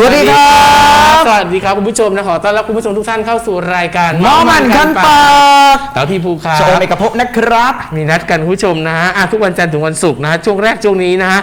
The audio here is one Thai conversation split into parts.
สวัสดีครับสวัสดีครับคุณผู้ชมนะขอต้อนรับคุณผู้ชมทุกท่านเข้าสู่รายการหมอมันคันปากเต่าที่ภูคาโชว์เอกภพนะครับ มีนัดกันคุณผู้ชมนะฮะอะทุกวันจันทร์ถึงวันศุกร์นะฮะช่วงแรกช่วงนี้นะฮะ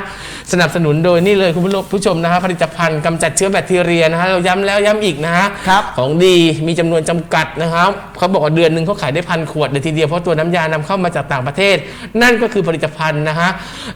สนับสนุนโดยนี่เลยคุณผู้ชมนะฮะผลิตภัณฑ์กำจัดเชื้อแบคทีเรียนะฮะเราย้ำแล้วย้ำอีกนะฮะครับ ของดีมีจำนวนจำกัดนะครับเขาบอกว่าเดือนหนึ่งเขาขายได้พันขวดเลยทีเดียวเพราะตัวน้ำยานำเข้ามาจากต่างประเทศ นั่นก็คือผลิตภัณฑ์นะฮะ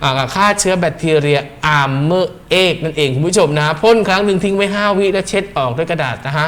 อ่าฆ่าเชื้อแบคทีเรียอาร์เมอร์เอกนั่นเองคุณผู้ชมนะฮะพ่นครั้งหนึ่งทิ้งไว้5วิแล้วเช็ดออกด้วยกระดาษนะฮะ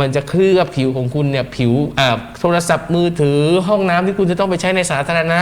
มันจะเคลือบผิวของคุณเนี่ยผิวอ่าโทรศัพท์มือถือห้องน้ำที่คุณจะต้องไปใช้ในสาธารณะ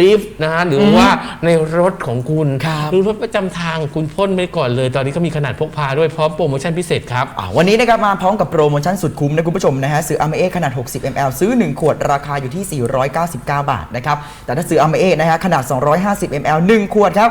ลิฟต์นะฮะหรือว่าในรถของคุณครับ หรือรถประจำทางคุณพ่นไปก่อนเลย ตอนนี้ก็มีขนาดพกพาด้วยพร้อมโปรโมชั่นพิเศษครับ อ่าวันนี้นะครับมาพร้อมกับโปรโมชั่นสุดคุ้มนะคุณผู้ชมนะฮะซื้อ a m a เอขนาด 60 ml ซื้อ 1 ขวดราคาอยู่ที่ 499 บาทนะครับแต่ถ้าซื้อ a m a เอนะฮะขนาด 250 ml 1 ขวดครับ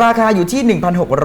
ราคาอยู่ที่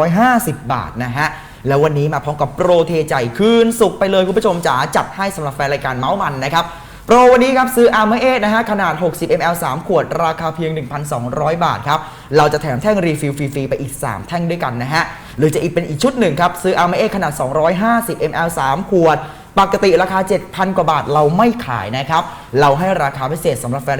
1,650 บาทนะฮะแล้ววันนี้มาพร้อมกับโปรเทใจคืนสุกไปเลยคุณผู้ชมจ๋าจัดให้สำหรับแฟนรายการเมาส์มันนะครับ โปรวันนี้ครับซื้อ a r m o r 8นะฮะขนาด 60 ml 3 ขวด ราคาเพียง 1,200 บาทครับ เราจะแถมแท่งรีฟิลฟรี ๆ ไปอีก 3 แท่งด้วยกันนะฮะ หรือจะอีกเป็นอีกชุดหนึ่งครับ ซื้อ a r m o r 8ขนาด 250 ml 3 ขวด ปกติราคา 7,000 กว่าบาทเราไม่ขายนะครับเราให้ราคาพิเศษสำหรับแฟน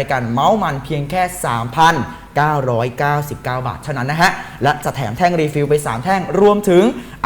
รายการเมาส์มันเพียงแค่ 3,999 บาท เท่านั้นนะฮะ และจะแถมแท่งรีฟิลไป 3 แท่ง รวมถึง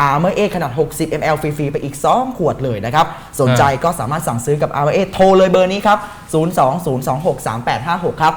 Armor A ขนาด 60 ml ฟรีๆไปอีก 2 ขวดเลยนะครับ สนใจก็สามารถสั่งซื้อกับ Armor A โทรเลยเบอร์นี้ครับ 020263856 ครับ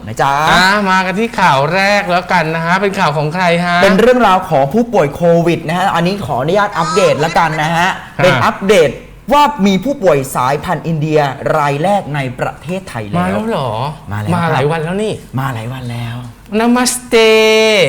020263856 นะจ๊ะอะมากันที่ข่าวแรกแล้วกันนะฮะ เป็นข่าวของใครฮะ เป็นเรื่องราวของผู้ป่วยโควิดนะฮะ อันนี้ขออนุญาตอัปเดตแล้วกันนะฮะครับเป็นอัปเดต ว่ามีผู้ป่วยสายพันธุ์อินเดียรายแรกในประเทศไทยมาแล้ว แล้วเหรอมาแล้วมาครับ หลายวันแล้วนี่มาหลายวันแล้วนามาสเต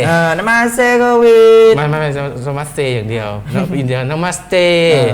เออนามาเซโกวิด ไม่ไม่ไม่สมาสเตอย่างเดียวแล้วอินเดียนามาสเตเออ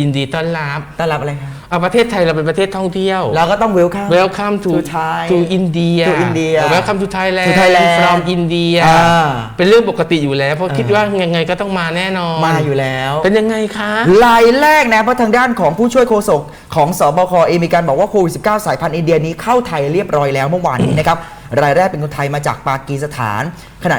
ยินดีต้อนรับ ต้อนรับอะไรครับ เอาประเทศไทยเราเป็นประเทศท่องเที่ยว เราก็ต้องเวลคัม Welcome to to Thai to India to India Welcome to Thailand to Thailand from India อ่า เป็นเรื่องปกติอยู่แล้ว เพราะคิดว่ายังไงก็ต้องมาแน่นอนมาอยู่แล้ว เป็นยังไงคะ รายแรกนะเพราะทางด้านของผู้ช่วยโฆษกของสบคเองมีการบอกว่าโควิด -19 สายพันธุ์อินเดียนี้เข้าไทยเรียบร้อยแล้วเมื่อวานนี้นะครับ รายแรกเป็นคนไทยมาจากปากีสถาน ขณะ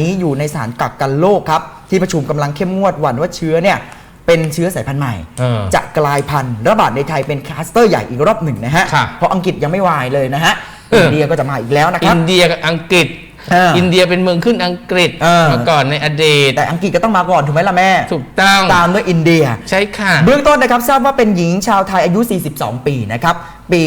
นี้อยู่ในสถานกักกันโรคครับ ที่ประชุมกำลังเข้มงวดหวั่นว่าเชื้อเนี่ย เป็นเชื้อสายพันธุ์ใหม่ เออจะกลายพันธุ์ระบาดในไทยเป็นคลัสเตอร์ใหญ่อีกรอบหนึ่งนะฮะ ค่ะ เพราะอังกฤษยังไม่วายเลยนะฮะเอออิอินเดียก็จะมาอีกแล้วนะคอิรับ นเดียกับอังกฤษ เอออิอินเดียเป็นเมืองขึ้นอังกฤษเออเมื่อก่อนในอดีตแต่อังกฤษก็ต้องมาก่อนถูกไหมล่ะแม่ ถูกต้องตามด้วยอินเดีย ใช่ค่ะ เบื้องต้นนะครับทราบว่าเป็นหญิงชาวไทยอายุ 42 ปีนะครับ ปี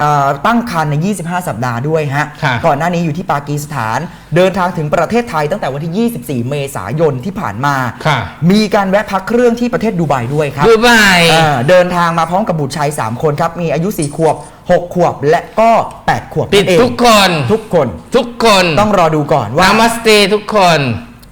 เอ่อตั้งครรภ์ใน 25 สัปดาห์ด้วยฮะ ค่ะก่อนหน้านี้อยู่ที่ปากีสถาน เดินทางถึงประเทศไทยตั้งแต่วันที่ 24 เมษายนที่ผ่านมา ค่ะ มีการแวะพักเครื่องที่ประเทศดูไบด้วยครับ ดูไบ เอ่อเดินทางมาพร้อมกับบุตรชาย 3 คนครับ มีอายุ 4 ขวบ 6 ขวบและก็ 8 ขวบติดนั่นเองทุกคน ทุกคนทุกคนต้องรอดูก่อนว่า นามาสเตทุกคน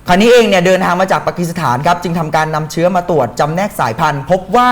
คราวนี้เองเนี่ยเดินทางมาจากปากีสถานครับจึงทำการนำเชื้อมาตรวจจำแนกสายพันธุ์ พบว่า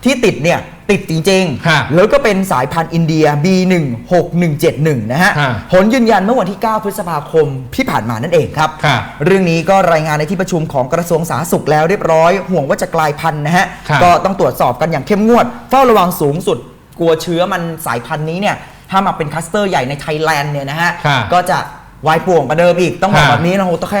ที่ติดเนี่ยติดจริงฮะๆ แล้วก็เป็นสายพันธุ์อินเดีย B16171 นะฮะ ฮะผลยืนยันเมื่อวันที่ 9 พฤษภาคมที่ผ่านมานั่นเองครับค่ะเรื่องนี้ก็รายงานในที่ประชุมของกระทรวงสาธารณสุขแล้วเรียบร้อย ห่วงว่าจะกลายพันธุ์นะฮะ ครับ ก็ต้องตรวจสอบกันอย่างเข้มงวด เฝ้าระวังสูงสุด กลัวเชื้อมันสายพันธุ์นี้เนี่ยถ้ามาเป็นคลัสเตอร์ใหญ่ในไทยแลนด์เนี่ยนะฮะค่ะก็จะวายป่วงประเดิมอีกต้องบอกค่ะแบบนี้นะโหแค่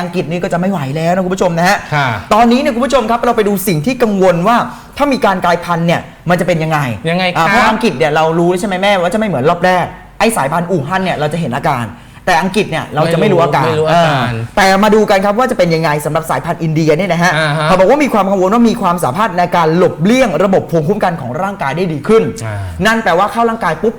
อังกฤษนี่ก็จะไม่ไหวแล้วนะคุณผู้ชมนะฮะค่ะ ตอนนี้เนี่ยคุณผู้ชมครับเราไปดูสิ่งที่กังวลว่าถ้ามีการกลายพันธุ์เนี่ยมันจะเป็นยังไง ยังไงอ่าคะเพราะอังกฤษเนี่ยเรารู้ใช่ไหมแม่ว่าจะไม่เหมือนรอบแรกไอสายพันธุ์อู่ฮั่นเนี่ยเราจะเห็นอาการ แต่อังกฤษเนี่ยเราจะไม่รู้อาการไม่รู้อาการเออแต่มาดูกันครับว่าจะเป็นยังไงสำหรับสายพันธุ์อินเดียเนี่ยนะฮะอ่าฮะเขาบอกว่ามีความกังวลว่ามีความสามารถในการหลบเลี่ยงระบบภูมิคุ้มกันของร่างกายได้ดีขึ้นอ่านั่นแปลว่าเข้าร่างกายปุ๊บ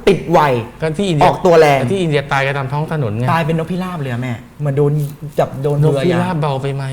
ติดไวก็ที่อินเดียออกตัวแรงที่อินเดียตายกันตามท้องถนนไงตายเป็นนกพิราบเลยอะแม่เหมือนโดนจับโดนนกเรือพิยาราบเบาไปไหม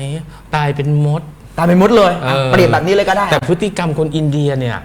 ตายเป็นมด ตายเป็นมดเลยอะเออเปรียบแบบนี้เลยก็ได้ แต่พฤติกรรมคนอินเดียเนี่ย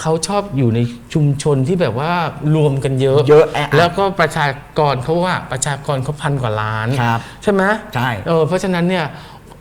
เขาชอบอยู่ในชุมชนที่แบบว่ารวมกันเยอะ เยอะแออัดแล้วก็ประชากรเขาว่าประชากรเขาพันกว่าล้าน ครับใช่ไหมใช่ เออเพราะฉะนั้นเนี่ย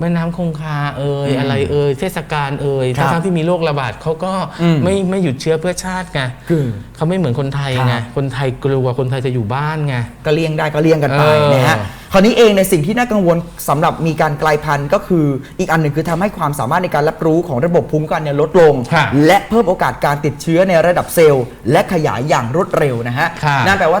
แม่น้ำคงคาเอ่ยอืมอะไรเอ่ยเทศกาลเอ่ยครับทั้งๆที่มีโรคระบาดเขาก็อืม ไม่ไม่หยุดเชื้อเพื่อชาติไงคือเขาไม่เหมือนคนไทยครับไงคนไทยกลัวคนไทยจะอยู่บ้านไง ก็เลี่ยงได้ก็เลี่ยงกันไปเออนะฮะ คราวนี้เองในสิ่งที่น่ากังวลสำหรับมีการกลายพันธุ์ก็คืออีกอันหนึ่งคือทำให้ความสามารถในการรับรู้ของระบบภูมิคุ้มกันเนี่ยลดลง ค่ะและเพิ่มโอกาสการติดเชื้อในระดับเซลล์ และขยายอย่างรวดเร็วนะฮะ ค่ะนั่นแปลว่า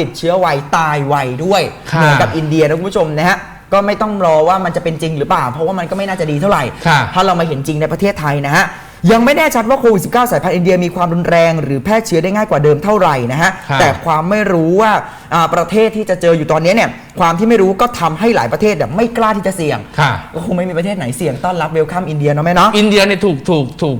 ติดเชื้อไวตายไวด้วย ค่ะ เหมือนกับอินเดียนะคุณผู้ชมนะฮะ ก็ไม่ต้องรอว่ามันจะเป็นจริงหรือเปล่า เพราะว่ามันก็ไม่น่าจะดีเท่าไหร่ค่ะถ้าเรามาเห็นจริงในประเทศไทยนะฮะ ยังไม่แน่ชัดว่าโควิด -19 สายพันธุ์อินเดียมีความรุนแรง หรือแพร่เชื้อได้ง่ายกว่าเดิมเท่าไหร่นะฮะค่ะแต่ความไม่รู้ว่าอ่าประเทศที่จะเจออยู่ตอนนี้เนี่ย ความที่ไม่รู้ก็ทำให้หลายประเทศเนี่ยไม่กล้าที่จะเสี่ยงค่ะ ก็คงไม่มีประเทศไหนเสี่ยงต้อนรับเวลคัมอินเดียเนาะแม่เนาะอินเดียเนี่ยถูกถูกถูก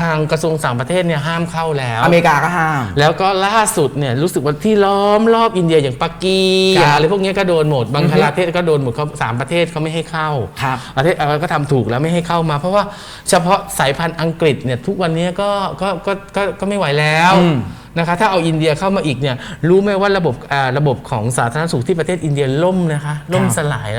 ทางกระทรวงต่างประเทศเนี่ยห้ามเข้าแล้ว อเมริกาก็ห้าม แล้วก็ล่าสุดเนี่ยรู้สึกว่าที่ล้อมรอบอินเดียอย่างปักกีครับอะไรพวกเนี้ยก็โดนหมดบังคลาเทศก็โดนหมดเขาสามประเทศเขาไม่ให้เข้าครับประเทศเออก็ทำถูกแล้วไม่ให้เข้ามา เพราะว่าเฉพาะสายพันธุ์อังกฤษเนี่ยทุกวันนี้ก็ก็ก็ก็ก็ไม่ไหวแล้ว อืม นะคะถ้าเอาอินเดียเข้ามาอีกเนี่ยรู้ไหมว่าระบบอ่าระบบของสาธารณสุขที่ประเทศอินเดียล่มนะคะล่มสลายแ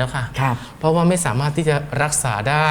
ล้วค่ะครับเพราะว่าไม่สามารถที่จะรักษาได้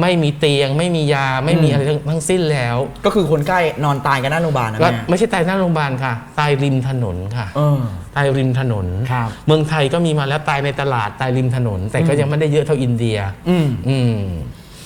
ไม่มีเตียง ไม่มียาไม่มีอะไรทั้งทั้งสิ้นแล้ว ก็คือคนใกล้นอนตายกันหน้าโรงพยาบาลนะก็แม่ไม่ใช่ตายหน้าโรงพยาบาลค่ะ ตายริมถนนค่ะเออตายริมถนนครับเมืองไทยก็มีมาแล้วตายในตลาดตายริมถนน แต่ก็ยังไม่ได้เยอะเท่าอินเดียอืมอืม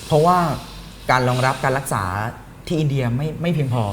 เพราะว่าการรองรับการรักษาที่อินเดียไม่ไม่เพียงพอ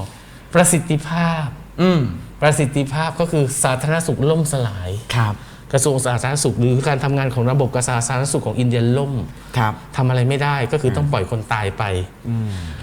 ประสิทธิภาพ อืมประสิทธิภาพก็คือสาธารณสุขล่มสลาย ครับ กระทรวงสาธารณสุขหรือการทำงานของระบบกระทรวงสาธารณสุขของอินเดียล่มครับ ทำอะไรไม่ได้ก็คือต้องปล่อยคนตายไป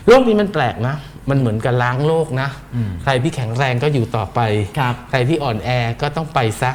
โลกนี้มันแปลกนะ มันเหมือนกับล้างโลกนะ ใครที่แข็งแรงก็อยู่ต่อไป ครับ ใครที่อ่อนแอก็ต้องไปซะ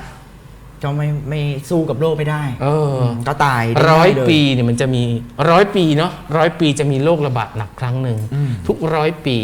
ก็ไม่ไม่สู้กับโลกไม่ได้เออก็ตายได้ร้อยเลปีเนี่ยมันจะมีร้อยปีเนาะร้อยปีจะมีโรคระบาดหนักครั้งหนึ่งอืมทุกร้อยปี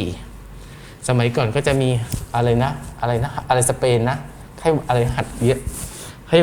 สมัยก่อนก็จะมีอะไรนะ อะไรนะ อะไรสเปนนะไข้อะไรหัดเยอะไข้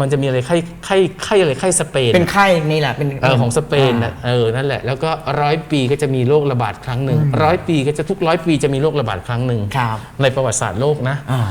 มันจะมีอะไรไข้ไข้ไข้อะไรไข้สเปนเป็นไข้นี่แหละเป็นเออของสเปนนะเออนั่นแหละแล้วก็ร้อยปีก็จะมีโรคระบาดครั้งหนึ่งร้อยปีก็จะทุกร้อยปีจะมีโรคระบาดครั้งหนึ่งครับในประวัติศาสตร์โลกนะอ่า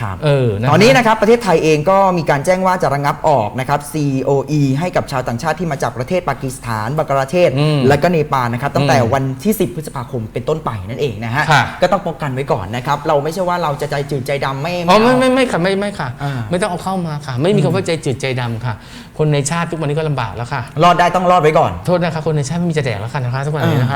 ครับเออนะตอนนี้นะครับประเทศไทยเองก็มีการแจ้งว่าจะระงับออกนะครับ COE ให้กับชาวต่างชาติที่มาจากประเทศปากีสถานบังกลาเทศ อืมและก็เนปาลนะครับตั้งแต่อืมวันที่ 10 พฤษภาคมเป็นต้นไปนั่นเองนะฮะค่ะ ก็ต้องป้องกันไว้ก่อนนะครับ เราไม่ใช่ว่าเราจะใจจืดใจดำไม่อ๋อไม่เอาไม่ไม่ค่ะไม่ไม่ค่ะ อ่า ไม่ต้องเอาเข้ามาค่ะ ไม่มีคำว่าใจจืดใจดำค่ะ คนในชาติทุกวันนี้ก็ลำบากแล้วค่ะ รอดได้ต้องรอดไว้ก่อน โทษนะคะคนในชาติไม่มีจะแดกแล้วค่ะนะคะทุกวันนี้นะค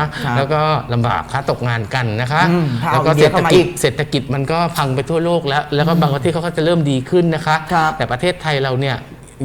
ะ อ่าครับแล้วก็ลำบากค่ะตกงานกันนะคะ อืมถ้าแล้วก็เอาอินเดีเศรยษฐเข้ามากิอีจกเศรษฐกิจมันก็พังไปทั่วโลกแล้ว แล้วก็บางประเทศเขาก็จะเริ่มดีขึ้นนะคะ ครับ แต่ประเทศไทยเราเนี่ย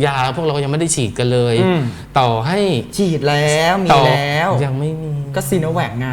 ยาพวกเรายังไม่ได้ฉีดกันเลย อืม ต่อให้ฉีดแล้วมีต่อแล้วยังไม่มีก็ซีโนแวคไง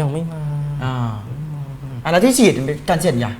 ยังไม่มาอ่าอะแล้วที่ฉีดเป็นการฉีดอย่าง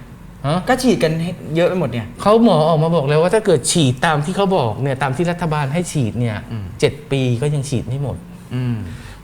ฮะ ก็ฉีดกันให้เยอะไปหมดเนี่ย เขาหมอออกมาบอกแล้วว่าถ้าเกิดฉีดตามที่เขาบอกเนี่ยตามที่รัฐบาลให้ฉีดเนี่ยเจ็ดปีก็ยังฉีดไม่หมด อืม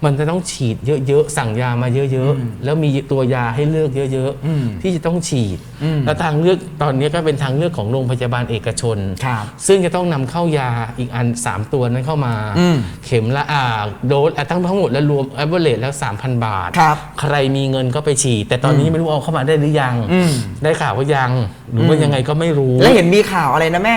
มันจะต้องฉีดเยอะๆ สั่งยามาเยอะๆ แล้วมีตัวยาให้เลือกเยอะอืมที่จะต้องฉีดอืมแล้วทางเลือกตอนนี้ก็เป็นทางเลือกของโรงพยาบาลเอกชนครับซึ่งจะต้องนำเข้ายาอีกอัน 3 ตัวนั้นเข้ามาอืมเข็มละอ่าโดสอะทั้งทั้งหมดแล้วรวม a อ e r a g e แล้ว 3,000 บาทครับใครมีเงินก็ไปฉีด แต่ตอนนี้ไม่รู้เอาเข้ามาได้หรือยังอืมได้ข่าวว่ายัง หรือว่ายังไงก็ไม่รู้ แล้วเห็นมีข่าวอะไรนะแม่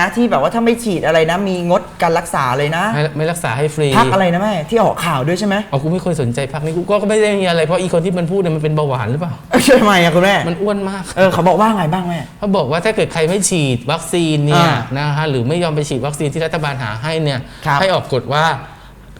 นะ ที่แบบว่าถ้าไม่ฉีดอะไรนะ มีงดการรักษาเลยนะไม่ไม่รักษาให้ฟรีพักอะไรนะแม่ที่ออกข่าวด้วยใช่ไหมเอากูไม่เคยสนใจพักนี้กูก็ไม่ได้มีอะไรเพราะอีคนที่มันพูดเนี่ยมันเป็นเบาหวานหรือเปล่าเอ้ยทำไมอะคุณแม่มันอ้วนมากเออเขาบอกว่าไงบ้างแม่เขาบอกว่าถ้าเกิดใครไม่ฉีดวัคซีนเนี่ยอ่านะฮะหรือไม่ยอมไปฉีดวัคซีนที่รัฐบาลหาให้เนี่ยครับให้ออกกฎว่า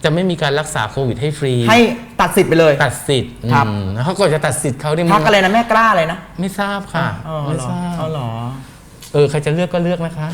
จะไม่มีการรักษาโควิดให้ฟรีให้ตัดสิทธิ์ไปเลย ตัดสิทธิ์ครับ อืมแล้วเขาก็จะตัดสิทธิ์เขาเนี่ยพักอะไรนะแม่กล้าเลยนะไม่ทราบค่ะอ๋อไม่เหรอทราบอ๋อเหรอ เออใครจะเลือกก็เลือกนะคะ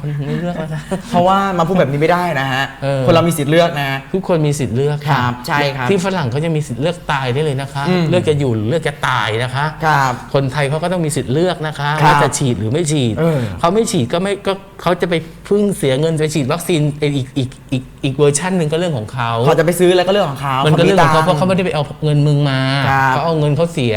คนไม่เลือกนะคะ เพราะว่ามาพูดแบบนี้ไม่ได้นะฮะ เออ คนเรามีสิทธิ์เลือกนะ ทุกคนมีสิทธิ์เลือกครับใช่ครับที่ฝรั่งเขาจะมีสิทธิ์เลือกตายได้เลยนะคะ อืม เลือกจะอยู่หรือเลือกจะตายนะคะ ครับ คนไทยเขาก็ต้องมีสิทธิ์เลือกนะคะครับว่าจะฉีดหรือไม่ฉีดเออเขาไม่ฉีดก็ไม่ก็เขาจะไปพึ่งเสียเงินไปฉีดวัคซีนอีกอีกอีกอีกเวอร์ชันหนึ่งก็เรื่องของเขา เขาจะไปซื้อแล้วก็เรื่องของเขามันก็เรื่องของเขาตัเพราะเขาไม่ได้ไปเอาเงินมึงมาครับเขาเอาเงินเขาเสีย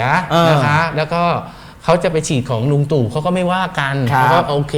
เออนะคะ แล้วก็ เขาจะไปฉีดของลุงตู่เขาก็ไม่ว่ากันครับเขาก็โอเค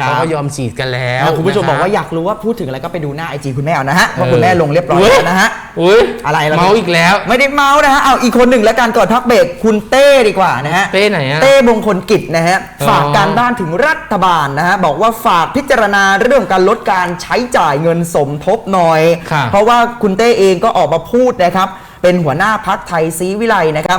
ครับ เขาก็ยอมฉีดกันแล้วอะคุณผู้ชมนะะบอกว่าอยากรู้ว่าพูดถึงอะไรก็ไปดูหน้าไอจีคุณแม่เอานะฮะว่าคุณแม่ลงเรียบร้อยแล้วนะฮะ อุ้ยอะไรล่ะ เมาอีกแล้ว ไม่ได้เมาส์นะฮะเอาอีกคนหนึ่งแล้วกันก่อนพักเบรกคุณเต้ดีกว่านะฮะ เต้ไหนอะ เต้บงคลกิจนะฮะ อ๋อ ฝากการบ้านถึงรัฐบาลนะฮะ บอกว่าฝากพิจารณาเรื่องการลดการใช้จ่ายเงินสมทบหน่อย ค่ะเพราะว่าคุณเต้เองก็ออกมาพูดนะครับ เป็นหัวหน้าพักไทยศรีวิไลนะครับ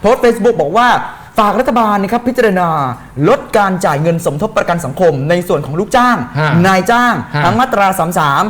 โพสต์เฟซบุ๊กบอกว่า ฝากรัฐบาลนะครับพิจารณาลดการจ่ายเงินสมทบประกันสังคม ในส่วนของลูกจ้าง ฮะนายจ้าง ฮะทั้งมาตรา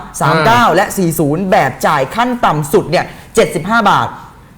33 39 และ 40 แบบจ่ายขั้นต่ำสุดเนี่ย75 บาท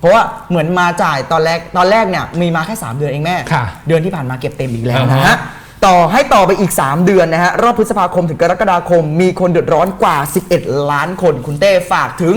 เพราะว่าเหมือนมาจ่ายตอนแรกตอนแรกเนี่ยมีมาแค่ 3 เดือนเองแม่ ค่ะเดือนที่ผ่านมาเก็บเต็มอีกแล้วอ่านะฮะ ฮะ ต่อให้ต่อไปอีก 3 เดือนนะฮะ รอบพฤษภาคมถึงกรกฎาคม มีคนเดือดร้อนกว่า 11 ล้านคนคุณเต้ฝากถึง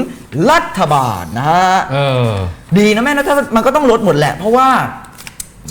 รัฐบาลนะฮะ เออ ดีนะแม่นะถ้ามันก็ต้องลดหมดแหละ เพราะว่า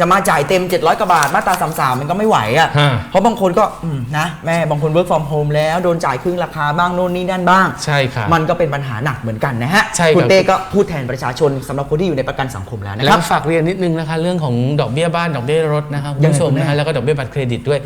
จะมาจ่ายเต็ม 700กว่าบาท มาตรา33มันก็ไม่ไหวอะ่ะ ฮะ เพราะบางคนก็อืมนะ แม่บางคน work from home แล้ว โดนจ่ายครึ่งราคาบ้างโน่นนี่นั่นบ้าง ใช่ค่ะมันก็เป็นปัญหาหนักเหมือนกันนะฮะ ใช่ครับ คุณเต้ก็พูดแทนประชาชนสำหรับคนที่อยู่ในประกันสังคมแล้วนะแล้ครัวบ ฝากเรียนนิดนึงนะคะเรื่องของดอกเบี้ยบ้านดอกเบี้ยรถนะคะคุณผู้ชมยังไงคุณแม่นะคะแล้วก็ดอกเบี้ยบัตรเครดิตด้วย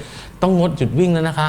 ต้องงดหยุดวิ่งแล้วนะคะ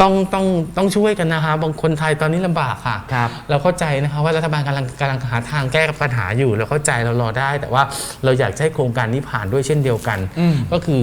ต้องต้องต้องช่วยกันนะคะบางคนไทยตอนนี้ลำบากค่ะ ครับ เราเข้าใจนะคะว่ารัฐบาลกำลังกำลังหาทางแก้ปัญหาอยู่ เราเข้าใจเรารอได้ แต่ว่าเราอยากจะให้โครงการนี้ผ่านด้วยเช่นเดียวกันอืมก็คือ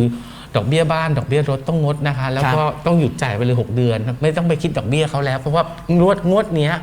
ดอกเบี้ยบ้านดอกเบี้ยรถต้องงดนะคะ แล้วก็ต้องหยุดจ่ายไปเลย 6 เดือน ไม่ต้องไปคิดดอกเบี้ยเขาแล้ว เพราะว่างวดงวดเนี้ย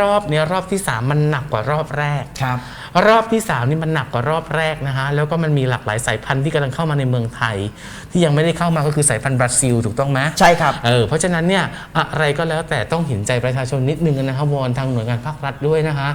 รอบเนี้ยรอบที่ 3 มันหนักกว่ารอบแรกครับ รอบที่ 3 นี่มันหนักกว่ารอบแรกนะฮะแล้วก็มันมีหลากหลายสายพันธุ์ที่กำลังเข้ามาในเมืองไทย ที่ยังไม่ได้เข้ามาก็คือสายพันธุ์บราซิลถูกต้องไหมใช่ครับเออเพราะฉะนั้นเนี่ยอะไรก็แล้วแต่ต้องเห็นใจประชาชนนิดนึงนะครับวอนทางหน่วยงานภาครัฐด้วยนะคะ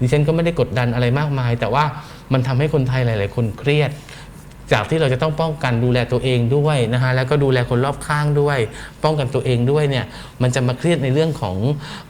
ดิฉันก็ไม่ได้กดดันอะไรมากมาย แต่ว่ามันทำให้คนไทยหลาย ๆ คนเครียด จากที่เราจะต้องป้องกันดูแลตัวเองด้วยนะฮะแล้วก็ดูแลคนรอบข้างด้วย ป้องกันตัวเองด้วยเนี่ยมันจะมาเครียดในเรื่องของ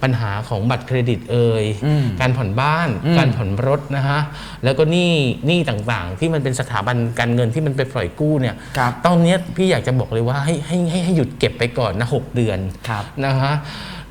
ปัญหาของบัตรเครดิตเอ่ยอืมการผ่อนบ้านอืมการผ่อนรถนะฮะแล้วก็หนี้หนี้ต่างๆ ที่มันเป็นสถาบันการเงินที่มันไปปล่อยกู้เนี่ยครับตอนเนี้ยพี่อยากจะบอกเลยว่าให้ให้ให้ให้หยุดเก็บไปก่อนนะหกเดือนครับนะฮะ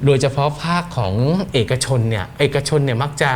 โดยเฉพาะภาคของเอกชนเนี่ยเอกชนเนี่ยมักจะ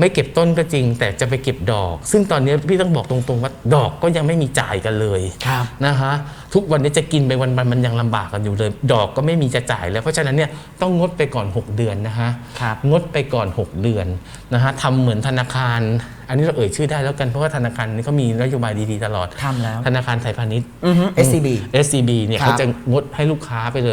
ไม่เก็บต้นก็จริง แต่จะไปเก็บดอก ซึ่งตอนนี้พี่ต้องบอกตรงๆว่าดอกก็ยังไม่มีจ่ายกันเลยครับนะฮะทุกวันนี้จะกินไปวันๆมันยังลำบากกันอยู่เลย ดอกก็ไม่มีจะจ่ายแล้ว เพราะฉะนั้นเนี่ยต้องงดไปก่อน 6 เดือนนะฮะครับ งดไปก่อน 6 เดือนนะฮะทำเหมือนธนาคาร อันนี้เราเอ่ยชื่อได้แล้วกันเพราะว่าธนาคารนี้เขามีนโยบายดีๆตลอดทำแล้ว ธนาคารไทยพาณิชย์ อือฮึ SCB SCB เนี่ยครับ เขาจะงดให้ลูกค้าไปเล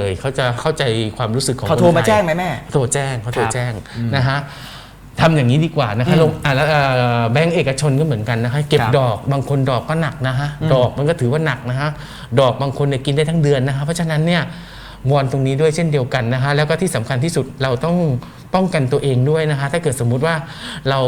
ย เขาจะเข้าใจความรู้สึกของเขาโทรคนมาไทยแจ้งไหมแม่โทรแจ้งเขาโทรครับแจ้งนะฮะ ทำอย่างนี้ดีกว่านะคะลงอะแล้วเอ่อแบงก์เอกชนก็เหมือนกันนะคะ เก็บครับดอกบางคนดอกก็หนักนะฮะดอกมันก็ถือว่าหนักนะฮะดอกบางคนเนี่ยกินได้ทั้งเดือนนะคะเพราะฉะนั้นเนี่ยวอนตรงนี้ด้วยเช่นเดียวกันนะคะแล้วก็ที่สำคัญที่สุดเราต้อง ป้องกันตัวเองด้วยนะคะ ถ้าเกิดสมมุติว่าเรา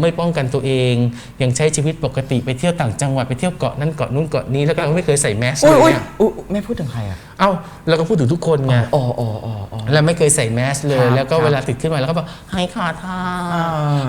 ไม่ป้องกันตัวเอง ยังใช้ชีวิตปกติไปเที่ยวต่างจังหวัดไปเที่ยวเกาะนั้นเกาะนู้นเกาะนี้แล้วก็ไม่เคยใส่แมสอุ้เลยยอุ้ยเนี่ยอุ๊ยแม่พูดถึงใครอะเอ้าเราก็พูดถึงทุกคนไงอ๋ออ๋ออ๋ออ๋อแล้วไม่เคยใส่แมสเลครัยบแล้วก็ครับเวลาติดขึ้นมาแล้วก็บอกให้ขาทาอ่า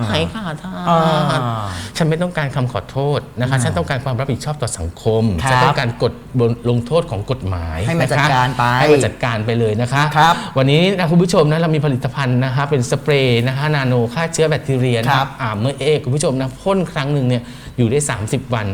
ให้ขาทาอ่า ฉันไม่ต้องการคำขอโทษนะคะ ฉันต้องการความรับผิดชอบต่อสังคมครับฉันต้องการกฎลงโทษของกฎหมายให้มานะคะจัดการไปให้มาจัดการไปเลยนะคะ ครับวันนี้นะคุณผู้ชมนะเรามีผลิตภัณฑ์นะคะเป็นสเปรย์นะคะนาโนฆ่าเชื้อแบคทีเรียนะคครัรับบอ่าเมื่อเอกคุณผู้ชมนะพ่นครั้งหนึ่งเนี่ยอยู่ได้ 30 วัน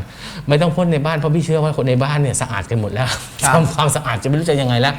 ไม่ต้องพ่นในบ้านเพราะพี่เชื่อว่าคนในบ้านเนี่ยสะอาดกันหมดแล้วครับทำความสะอาดจะไม่รู้จะยังไงแล้ว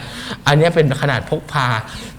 อันเนี้ยเป็นขนาดพกพา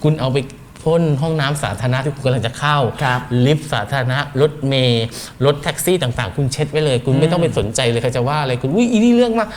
คุณเอาไปพ่นห้องน้ำสาธารณะที่คุณกำลังจะเข้าครับลิฟต์สาธารณะ รถเมล์รถแท็กซี่ต่างๆ คุณเช็ดไว้เลย คุณไม่ต้องไปสนใจเลยใครจะว่าอะไรคุณอุ้ยอีนี่เรื่องมาก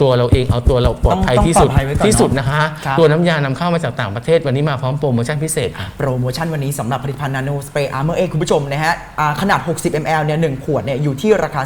ตัวเราเองเอาตัวเราปลอดภัยต้องที่สุดปลอดภัยไว้ก่อนที่สุดเนอะนะคะ ครับ ตัวน้ำยานำเข้ามาจากต่างประเทศวันนี้มาพร้อมโปรโมชั่นพิเศษค่ะ โปรโมชั่นวันนี้สำหรับผลิตภัณฑ์นาโนสเปรย์อาร์เมอร์เอคุณผู้ชมนะฮะอ่าขนาด 60 ml เนี่ยหนึ่งขวดเนี่ยอยู่ที่ราคา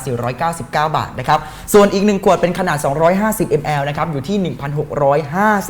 499 บาทนะครับ ส่วนอีก 1 ขวดเป็นขนาด 250 ml นะครับ อยู่ที่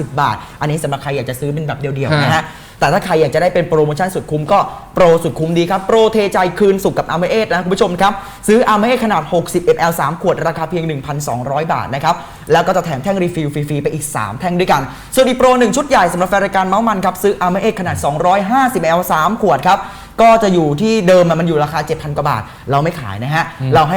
1,650 บาท อันนี้สำหรับใครอยากจะซื้อเป็นแบบเดียวๆนะฮะ แต่ถ้าใครอยากจะได้เป็นโปรโมชั่นสุดคุ้มก็โปรสุดคุ้มดีครับ โปรเทใจคืนสุขกับอาร์เมเอสนะคุณผู้ชมครับ ซื้ออาร์เมเอสขนาด 60 ml 3 ขวดราคาเพียง 1,200 บาทนะครับ แล้วก็จะแถมแท่งรีฟิลฟรีๆไปอีก 3 แท่งด้วยกัน ส่วนอีกโปร 1 ชุดใหญ่สำหรับแฟนรายการเมาส์มันครับซื้ออาร์เมเอสขนาด 250 ml 3 ขวดครับ ก็จะอยู่ที่เดิมอะมันอยู่ราคา 7,000 กว่าบาท เราไม่ขายนะฮะ เราให้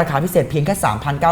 ราคาพิเศษเพียงแค่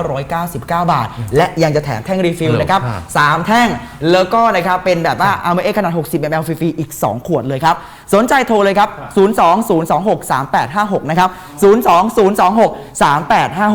3,999 บาท และยังจะแถมแท่งรีฟิลนะครับครับ3แท่งแล้วก็นะครับเป็นแบบว่าเอามาเอขนาด 60 ml ฟรีๆอีก 2 ขวดเลยครับ สนใจโทรเลยครับ 020263856 นะครับ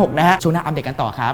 020263856 นะฮะช่วงหน้าอัปเดตกันต่อครับ